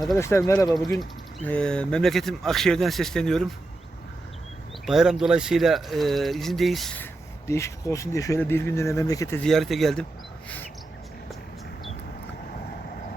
Arkadaşlar merhaba. Bugün e, memleketim Akşehir'den sesleniyorum. Bayram dolayısıyla e, izindeyiz. Değişiklik olsun diye şöyle bir günlüğüne memlekete ziyarete geldim.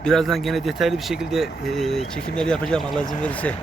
Birazdan gene detaylı bir şekilde e, çekimler yapacağım Allah izin verirse.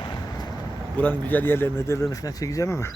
Buranın güzel yerlerini, ödevlerini falan çekeceğim ama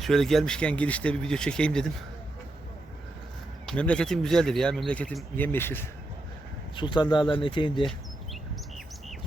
şöyle gelmişken girişte bir video çekeyim dedim. Memleketim güzeldir ya. Memleketim yemyeşil. Sultan Dağları'nın eteğinde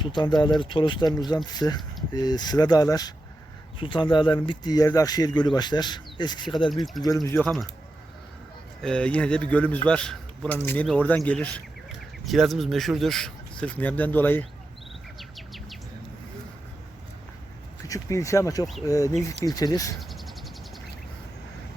Sultan Dağları Torosların uzantısı, e, Sıra Dağlar. Sultan Dağları'nın bittiği yerde Akşehir Gölü başlar. Eskisi kadar büyük bir gölümüz yok ama e, yine de bir gölümüz var. Buranın nemi oradan gelir. Kirazımız meşhurdur. Sırf nemden dolayı. Küçük bir ilçe ama çok e, nezik bir ilçedir.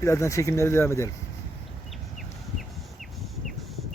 Birazdan çekimlere devam edelim.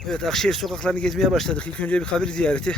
Evet Akşehir sokaklarını gezmeye başladık. İlk önce bir kabir ziyareti.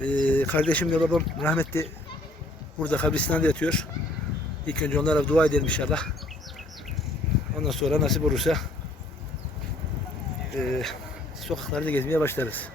Ee, kardeşim ve babam rahmetli burada kabristanda yatıyor. İlk önce onlara dua edelim inşallah. Ondan sonra nasip olursa e, sokaklarda gezmeye başlarız.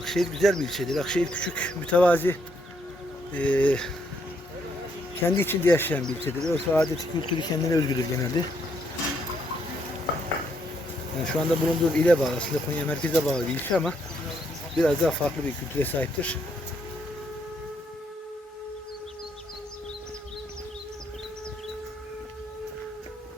Akşehir güzel bir ilçedir. Akşehir küçük, mütevazi, eee, kendi içinde yaşayan bir ilçedir. Örf, adeti, kültürü kendine özgüdür genelde. Şu anda bulunduğum ile bağlı, aslında Konya merkeze bağlı bir ilçe ama biraz daha farklı bir kültüre sahiptir.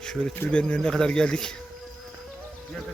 Şöyle türbenin önüne kadar geldik. Şöyle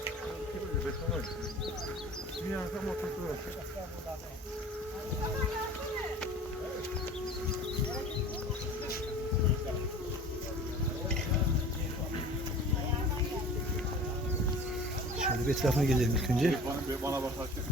bir etrafını gezelim ilk önce. Bana, bana bak artık.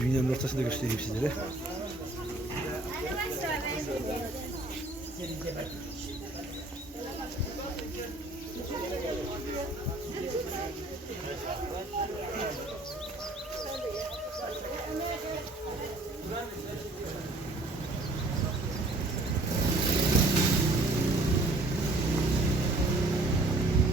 Dünyanın ortasında göstereyim sizlere.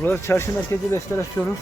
Buralar çarşı merkezi restorasyonu.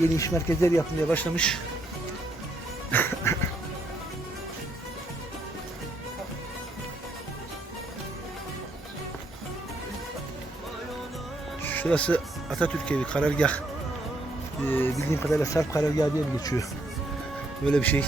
Yeni iş merkezleri yapılmaya başlamış. Şurası Atatürk evi, karargah. Ee, bildiğim kadarıyla Sarp karargahı diye geçiyor? Böyle bir şey.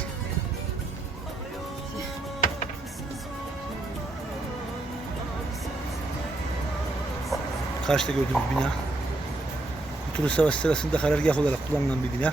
Karşıda gördüğümüz bina. Kurtuluş Savaşı sırasında karargah olarak kullanılan bir bina.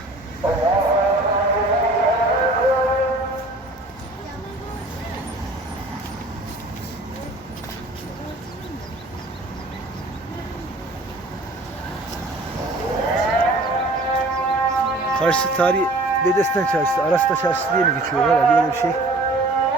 Karşı tarihi Bedesten Çarşısı, Aras'ta Çarşısı diye mi geçiyor herhalde öyle bir şey.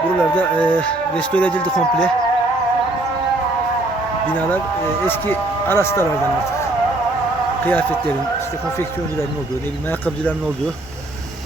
Buralarda e, restore edildi komple. Binalar e, eski Aras'talardan artık. Kıyafetlerin, işte konfeksiyoncuların olduğu, ne bileyim ayakkabıcıların olduğu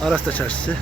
Aras'ta Çarşısı.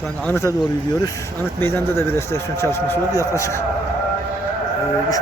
Şu an Anıt'a doğru yürüyoruz. Anıt Meydan'da da bir restorasyon çalışması oldu. Yaklaşık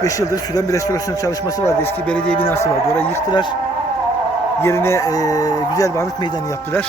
e, 3-5 yıldır süren bir restorasyon çalışması vardı. Eski belediye binası vardı. Orayı yıktılar. Yerine e, güzel bir anıt meydanı yaptılar.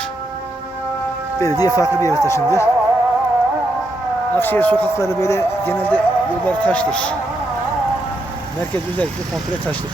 Belediye farklı bir yere taşındı. Akşehir sokakları böyle genelde yollar taştır. Merkez özellikle komple taşlık.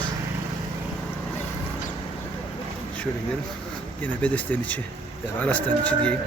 Şöyle gidelim. Yine Bedesten içi, yani Aras'tan içi diyeyim.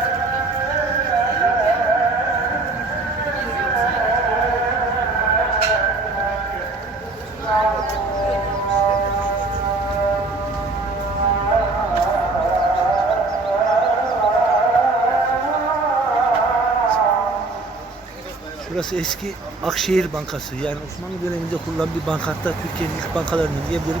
Burası eski Akşehir Bankası. Yani Osmanlı döneminde kurulan bir banka. Hatta Türkiye'nin ilk bankalarından diyebilirim.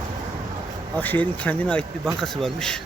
Akşehir'in kendine ait bir bankası varmış.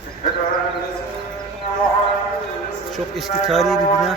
Çok eski tarihi bir bina.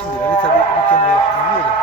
Şimdi öyle tabii dükkan kullanılıyor da.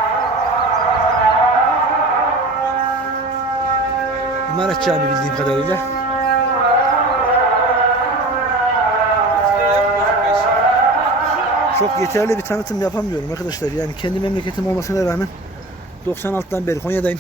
İmaret Cami bildiğim kadarıyla. Çok yeterli bir tanıtım yapamıyorum arkadaşlar. Yani kendi memleketim olmasına rağmen 96'dan beri Konya'dayım.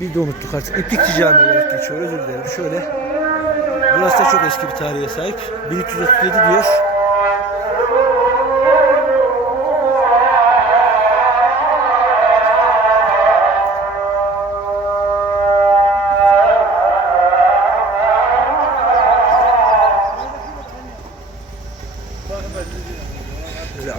Bir de unuttuk artık. İplikçi Cami olarak geçiyor. Özür dilerim. Şöyle. Burası da çok eski bir tarihe sahip. 1337 diyor.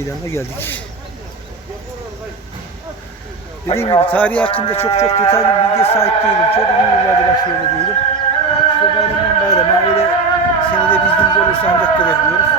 Meydanına geldik. Dediğim gibi tarihi hakkında çok çok detaylı bir bilgiye sahip değilim. Çok uzun yıllardır Akşehir'de değilim. İşte bayramdan bayrama öyle senede bildiğimiz olursa ancak görebiliyoruz.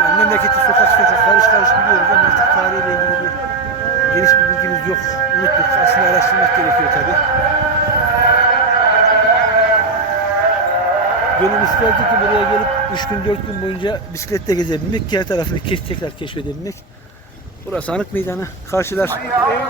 Yani memleketi sokak sokak karış karış biliyoruz ama artık tarihiyle ilgili bir geniş bir bilgimiz yok. Unuttuk. Aslında araştırmak gerekiyor tabi. Gönül isterdi ki buraya gelip 3 gün 4 gün boyunca bisikletle gezebilmek, diğer tarafını kes, tekrar keşfedebilmek. Burası Anıt Meydanı. Karşılar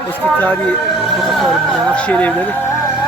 eski tarihi sokaklar, yani Akşehir evleri.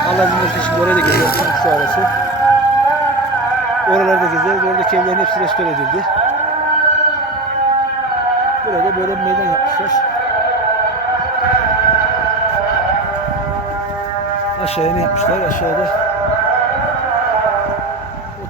Allah izin şimdi oraya da gezeriz. Şu arası. Oralarda gezeriz. Oradaki evlerin hepsi restore edildi. Burada böyle bir meydan yapmışlar. Aşağıya ne yapmışlar? Aşağıda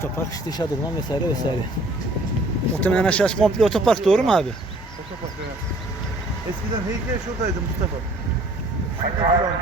otopark, işte şadırvan vesaire vesaire. Muhtemelen aşağısı komple otopark doğru mu abi? Otopark evet. Eskiden heykel şuradaydı Mustafa. Şurada falan.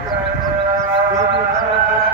Belediye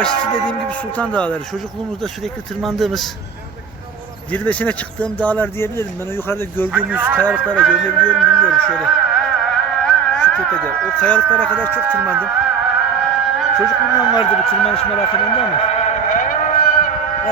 Karşısı dediğim gibi Sultan Dağları. Çocukluğumuzda sürekli tırmandığımız, zirvesine çıktığım dağlar diyebilirim. Ben o yukarıda gördüğümüz kayalıklara görünebiliyor mu bilmiyorum şöyle. Şu tepede. O kayalıklara kadar çok tırmandım. Çocukluğumdan vardı bu tırmanış merakı bende ama.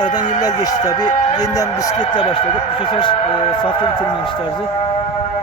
Aradan yıllar geçti tabi. Yeniden bisikletle başladık. Bu sefer e, farklı bir tırmanış tarzı.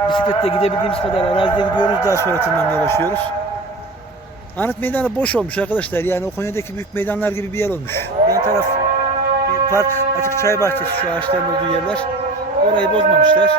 Bisikletle gidebildiğimiz kadar arazide gidiyoruz. Daha sonra tırmanmaya başlıyoruz. Anıt meydanı boş olmuş arkadaşlar. Yani o Konya'daki büyük meydanlar gibi bir yer olmuş. Yan taraf bir park, açık çay bahçesi şu ağaçların olduğu yerler. Orayı bozmamışlar.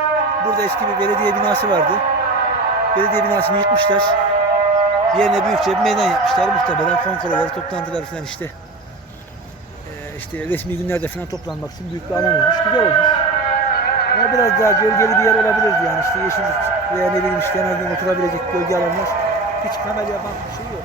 Burada eski bir belediye binası vardı. Belediye binasını yıkmışlar. Yerine büyükçe bir meydan yapmışlar. Muhtemelen konferler, toplantılar falan işte. Ee, işte resmi günlerde falan toplanmak için büyük bir alan olmuş. Güzel olmuş. Ama biraz daha gölgeli bir yer olabilirdi yani işte yeşillik veya ne bileyim işte en azından oturabilecek gölge alanlar. Hiç kamera yapan bir şey yok.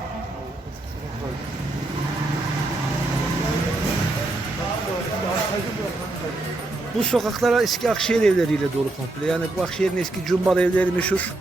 Bu sokaklara eski Akşehir evleriyle dolu komple. Yani bu Akşehir'in eski Cumbalı evleri meşhur.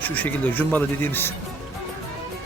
Şu şekilde Cumbalı dediğimiz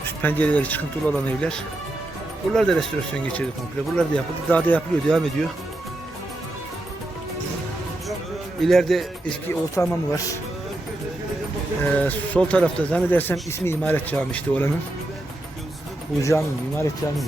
üst pencereleri çıkıntılı olan evler. Buralar da restorasyon geçirdi komple. Buralar da yapıldı. Daha da yapılıyor, devam ediyor. İleride eski Hamamı var. Ee, sol tarafta zannedersem ismi İmaret Camii işte oranın. Bu cami, İmaret Camii.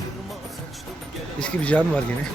Eski bir cami var gene.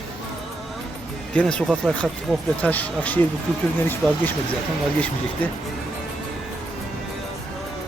Gene sokaklar kat komple taş. Akşehir bu kültüründen hiç vazgeçmedi zaten. Vazgeçmeyecekti.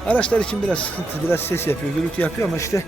Araçlar için biraz sıkıntı, biraz ses yapıyor, gürültü yapıyor ama işte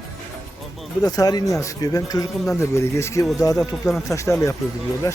bu da tarihini yansıtıyor. Benim çocukluğumdan da böyle. Eski o dağdan toplanan taşlarla yapılırdı diyorlar.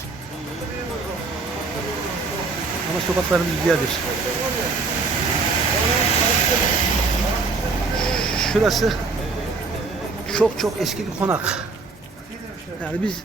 Ama sokaklarımız güzeldir. Şurası çok çok eski bir konak. Yani biz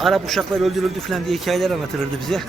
Arap uşaklar öldürüldü falan diye hikayeler anlatılırdı bize.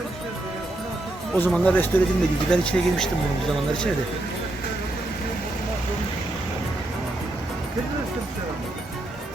O zamanlar restore edilmediydi. Ben içine girmiştim bunun bu zamanlar içine de.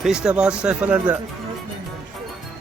Face'te bazı sayfalarda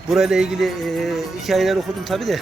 burayla ilgili e, hikayeler okudum tabi de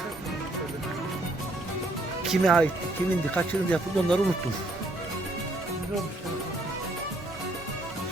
kime ait, kimindi, kaç yılında yapıldı onları unuttum.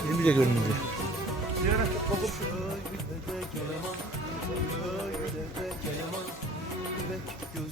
Şimdi de görünüyor.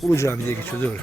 Ulu Cami diye geçiyor doğru.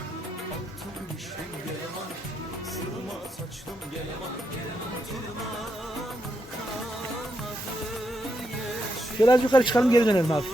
Şöyle az yukarı çıkalım geri dönelim abi.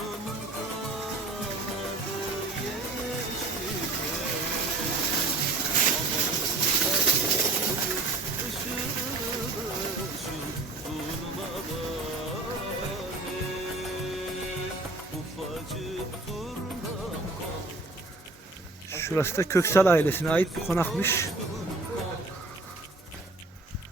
Şurası da Köksal ailesine ait bir konakmış.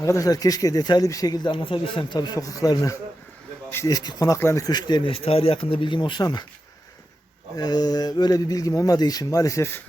Arkadaşlar keşke detaylı bir şekilde anlatabilsem tabii sokaklarını, işte eski konaklarını, köşklerini, tarihi hakkında bilgim olsa ama eee öyle bir bilgim olmadığı için maalesef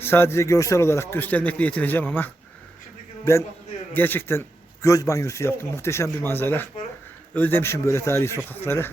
sadece görsel olarak göstermekle yetineceğim ama ben gerçekten göz banyosu yaptım. Muhteşem bir manzara. Özlemişim böyle tarihi sokakları.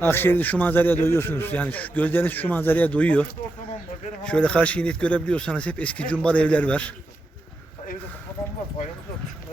Akşehir'de şu manzaraya doyuyorsunuz. Yani şu, gözleriniz şu manzaraya doyuyor. Şöyle karşıyı net görebiliyorsanız hep eski cumbalı evler var.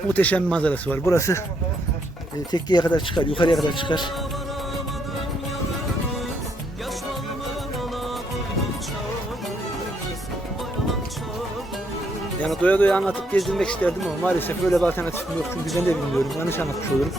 Muhteşem manzarası var. Burası e, tekkeye kadar çıkar, yukarıya kadar çıkar. Yani doya doya anlatıp gezdirmek isterdim ama maalesef böyle bir alternatifim yok çünkü ben de bilmiyorum. Yanlış anlatmış olurum.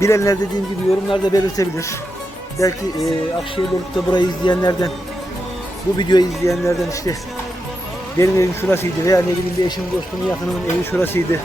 Bilenler dediğim gibi yorumlarda belirtebilir. Belki e, Akşehir'de olup burayı izleyenlerden, bu videoyu izleyenlerden işte benim evim şurasıydı veya ne bileyim bir eşim dostumun yakınımın evi şurasıydı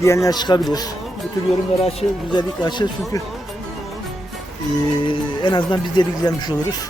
diyenler çıkabilir. Bu tür yorumları açığız, güzellikle açığız çünkü e, en azından biz de bilgilenmiş oluruz.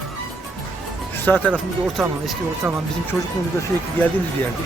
Şu sağ tarafımız Ortaman, eski Ortaman. Bizim çocukluğumuzda sürekli geldiğimiz bir yerdi.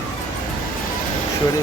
Şöyle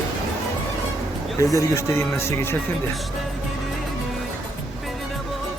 evleri göstereyim ben size geçerken de.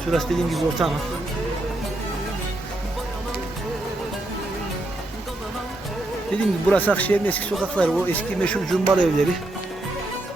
Şurası dediğim gibi Ortaman. Dediğim gibi burası Akşehir'in eski sokakları, o eski meşhur cumbalı evleri.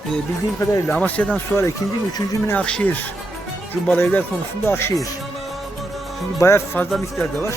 Ee, bildiğim kadarıyla Amasya'dan sonra ikinci mi üçüncü mü ne Akşehir cumbalı evler konusunda Akşehir. Çünkü bayağı fazla miktarda var.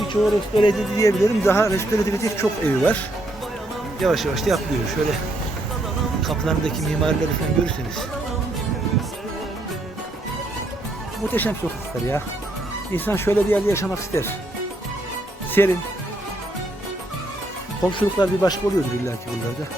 Birçoğu restore edildi diyebilirim. Daha restore edilecek çok evi var. Yavaş yavaş da yapılıyor. Şöyle kapılarındaki mimarileri falan görürseniz. Muhteşem sokaklar ya. İnsan şöyle bir yerde yaşamak ister. Serin. Komşuluklar bir başka oluyordur illaki buralarda.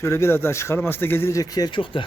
Şöyle biraz daha çıkalım. Aslında gezilecek yer çok da.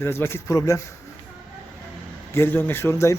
Biraz vakit problem. Geri dönmek zorundayım.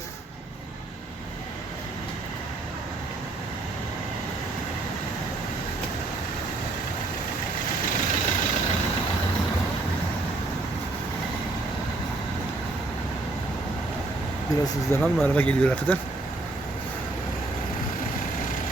Biraz hızlanalım. Araba geliyor arkadan.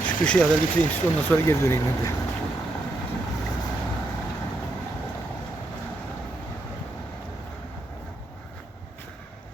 Şu köşeye kadar götüreyim sizi. Ondan sonra geri döneyim ben de.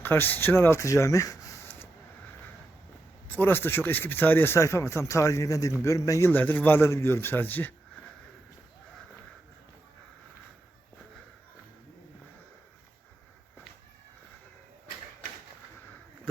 Karşı Çınaraltı Cami. Orası da çok eski bir tarihe sahip ama tam tarihini ben de bilmiyorum. Ben yıllardır varlığını biliyorum sadece.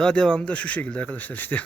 Daha devamında şu şekilde arkadaşlar işte.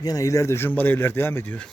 Yine ileride cumbar evler devam ediyor.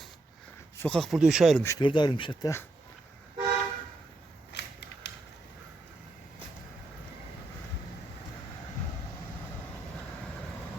Sokak burada üçe ayrılmış, dörde ayrılmış hatta.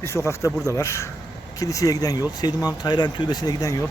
Bir sokakta burada var. Kiliseye giden yol, Seyyid Mahmut Hayran Türbesi'ne giden yol.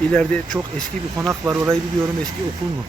İleride çok eski bir konak var. Orayı biliyorum. Eski okul mu?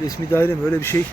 Resmi daire mi? Öyle bir şey.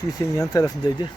Kilisenin yan tarafındaydı.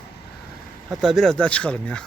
Hatta biraz daha çıkalım ya.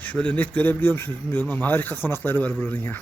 Şöyle net görebiliyor musunuz bilmiyorum ama harika konakları var buranın ya.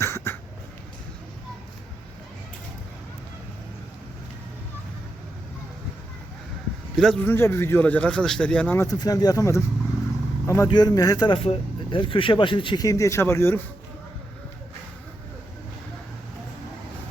Biraz uzunca bir video olacak arkadaşlar. Yani anlatım falan da yapamadım. Ama diyorum ya her tarafı Her köşe başını çekeyim diye çabalıyorum.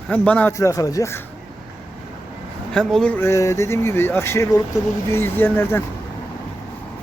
Hem bana hatıra kalacak. Hem olur e, dediğim gibi Akşehirli olup da bu videoyu izleyenlerden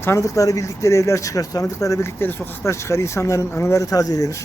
tanıdıkları bildikleri evler çıkar, tanıdıkları bildikleri sokaklar çıkar, insanların anıları tazelenir.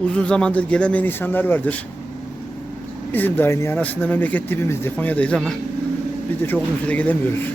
Uzun zamandır gelemeyen insanlar vardır. Bizim de aynı yani aslında memleket dibimizde Konya'dayız ama biz de çok uzun süre gelemiyoruz.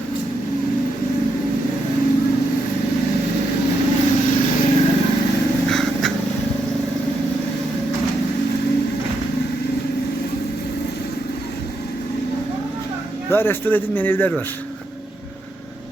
Daha restore edilmeyen evler var.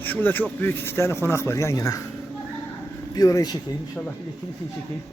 Şurada çok büyük iki tane konak var yan yana. Bir orayı çekeyim. İnşallah bir de kiliseyi çekeyim.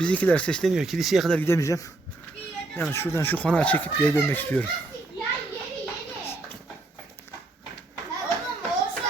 Bizimkiler sesleniyor. Kiliseye kadar gidemeyeceğim. Yani şuradan şu konağı çekip geri dönmek istiyorum. Ya yeni yeni. Oğlum olsun.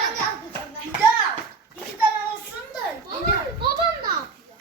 Bir daha. İki tane olsun da. Babam, babam ne yapıyor?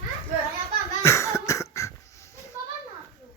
Ha? Ya ben, ben babam. Benim babam ne yapıyor?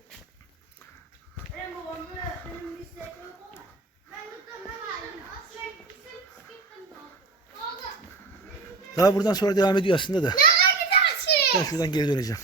Benim babam da benim bir şey yok ama. Ben tuttum ben aldım. Sürekli sıkıntım oldu. Daha buradan sonra devam ediyor aslında da. Nereye gidersin? Ben şuradan geri döneceğim.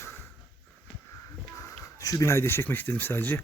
Şu binayı da çekmek istedim sadece.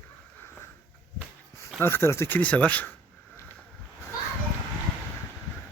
Arka tarafta kilise var.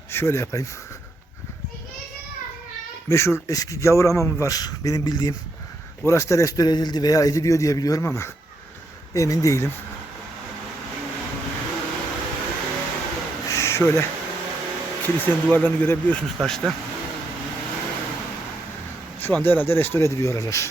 Şöyle yapayım. Meşhur eski gavur hamamı var benim bildiğim. Orası da restore edildi veya ediliyor diye biliyorum ama emin değilim. Şöyle kilisenin duvarlarını görebiliyorsunuz karşıda. Şu anda herhalde restore ediliyor oralar.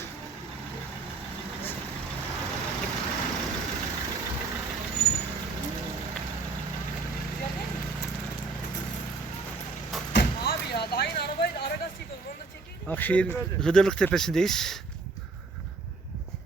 Akşehir Hıdırlık Tepesi'ndeyiz.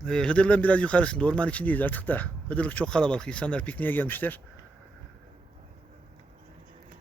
Ee, Hıdırlık'ın biraz yukarısında, orman içindeyiz artık da. Hıdırlık çok kalabalık, insanlar pikniğe gelmişler.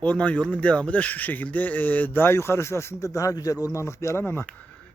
Orman yolunun devamı da şu şekilde. Ee, daha yukarısı aslında daha güzel ormanlık bir alan ama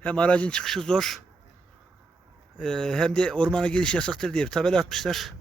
hem aracın çıkışı zor ee, hem de ormana giriş yasaktır diye bir tabela atmışlar.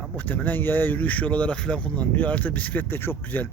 Ha, muhtemelen yaya yürüyüş yolu olarak falan kullanılıyor. Artı bisiklet de çok güzel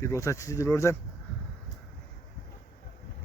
bir rota çizilir oradan.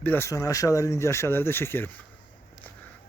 Biraz sonra aşağılara inince aşağıları da çekerim.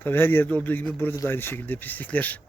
Tabi her yerde olduğu gibi burada da aynı şekilde pislikler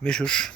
meşhur.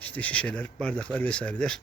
İşte şişeler, bardaklar vesaireler.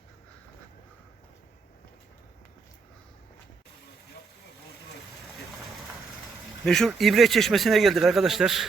Meşhur İbre Çeşmesi'ne geldik arkadaşlar.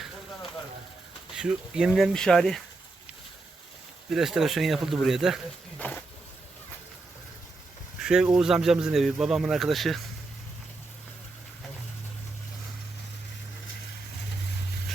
Şu yenilenmiş hali bir restorasyon yapıldı buraya da. Şu ev Oğuz amcamızın evi, babamın arkadaşı.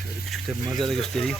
Şöyle küçük de manzara göstereyim.